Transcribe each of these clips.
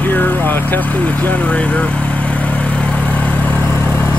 here uh, testing the generator.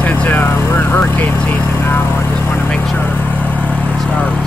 Since uh, we're in hurricane season now, I just want to make sure it starts.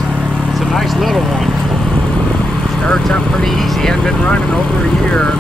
It's a nice little one. Starts up pretty easy. Hadn't been running over a year.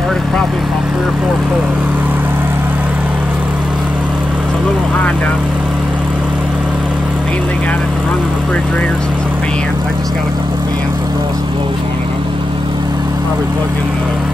Started probably about three or four pulls. It's a little Honda. probably plug in